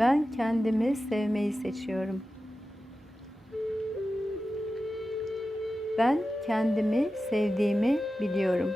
Ben kendimi sevmeyi seçiyorum. Ben kendimi sevdiğimi biliyorum.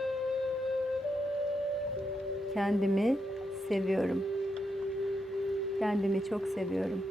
Kendimi seviyorum. Kendimi çok seviyorum.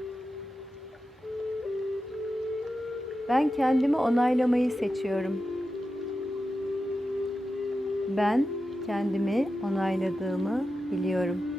Ben kendimi onaylamayı seçiyorum. Ben kendimi onayladığımı biliyorum.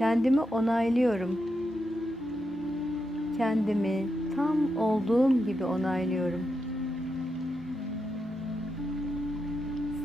Kendimi onaylıyorum. Kendimi tam olduğum gibi onaylıyorum.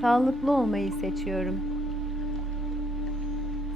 Sağlıklı olmayı seçiyorum.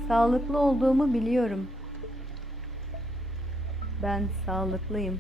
Sağlıklı olduğumu biliyorum. Ben sağlıklıyım.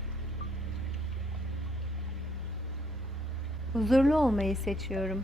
Huzurlu olmayı seçiyorum.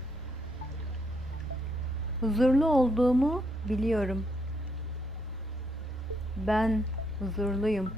Huzurlu olduğumu biliyorum. Ben huzurluyum.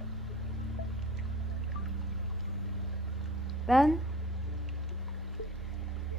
Ben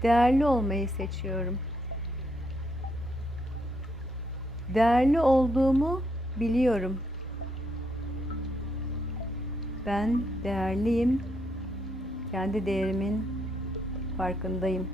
değerli olmayı seçiyorum. Değerli olduğumu biliyorum. Ben değerliyim. Kendi değerimin farkındayım.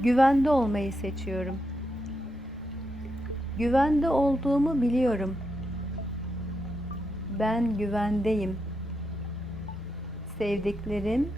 Güvende olmayı seçiyorum. Güvende olduğumu biliyorum. Ben güvendeyim. Sevdiklerim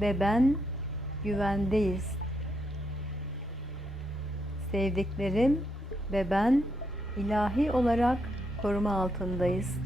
ve ben güvendeyiz. Sevdiklerim ve ben ilahi olarak koruma altındayız.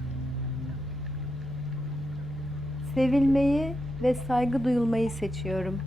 Sevilmeyi ve saygı duyulmayı seçiyorum.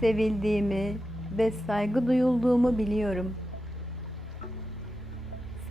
Sevildiğimi ve saygı duyulduğumu biliyorum.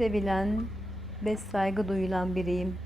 Sevilen ve saygı duyulan biriyim.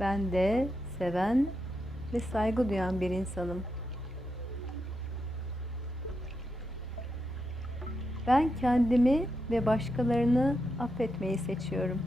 Ben de seven ve saygı duyan bir insanım. Ben kendimi ve başkalarını affetmeyi seçiyorum.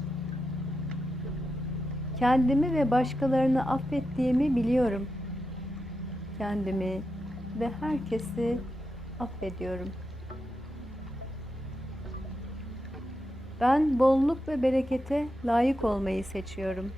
Kendimi ve başkalarını affettiğimi biliyorum. Kendimi ve herkesi affediyorum. Ben bolluk ve berekete layık olmayı seçiyorum.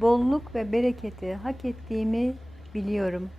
Bolluk ve bereketi hak ettiğimi biliyorum.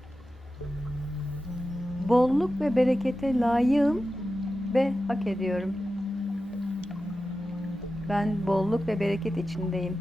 Bolluk ve berekete layığım ve hak ediyorum. Ben bolluk ve bereket içindeyim.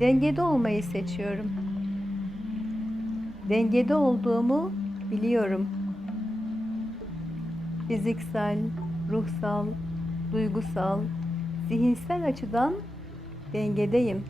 Dengede olmayı seçiyorum. Dengede olduğumu biliyorum. Fiziksel, ruhsal, duygusal, zihinsel açıdan dengedeyim.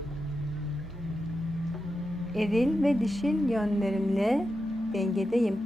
Eril ve dişil yönlerimle dengedeyim.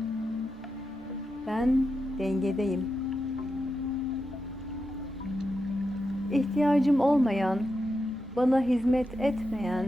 Ben dengedeyim. İhtiyacım olmayan, bana hizmet etmeyen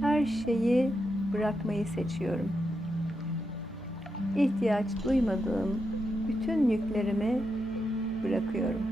her şeyi bırakmayı seçiyorum. İhtiyaç duymadığım bütün yüklerimi bırakıyorum.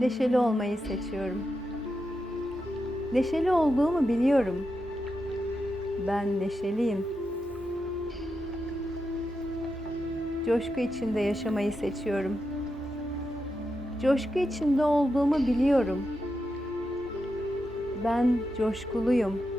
Neşeli olmayı seçiyorum. Neşeli olduğumu biliyorum. Ben neşeliyim. Coşku içinde yaşamayı seçiyorum. Coşku içinde olduğumu biliyorum. Ben coşkuluyum.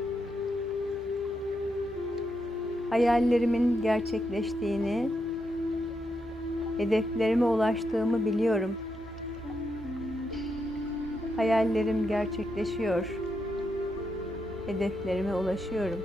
Hayallerimin gerçekleştiğini, hedeflerime ulaştığımı biliyorum. Hayallerim gerçekleşiyor. Hedeflerime ulaşıyorum.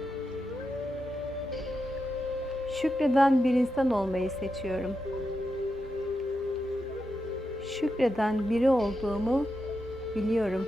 Şükreden bir insan olmayı seçiyorum. Şükreden biri olduğumu biliyorum.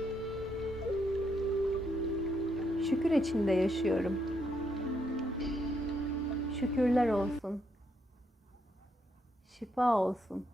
Şükür içinde yaşıyorum. Şükürler olsun. Şifa olsun.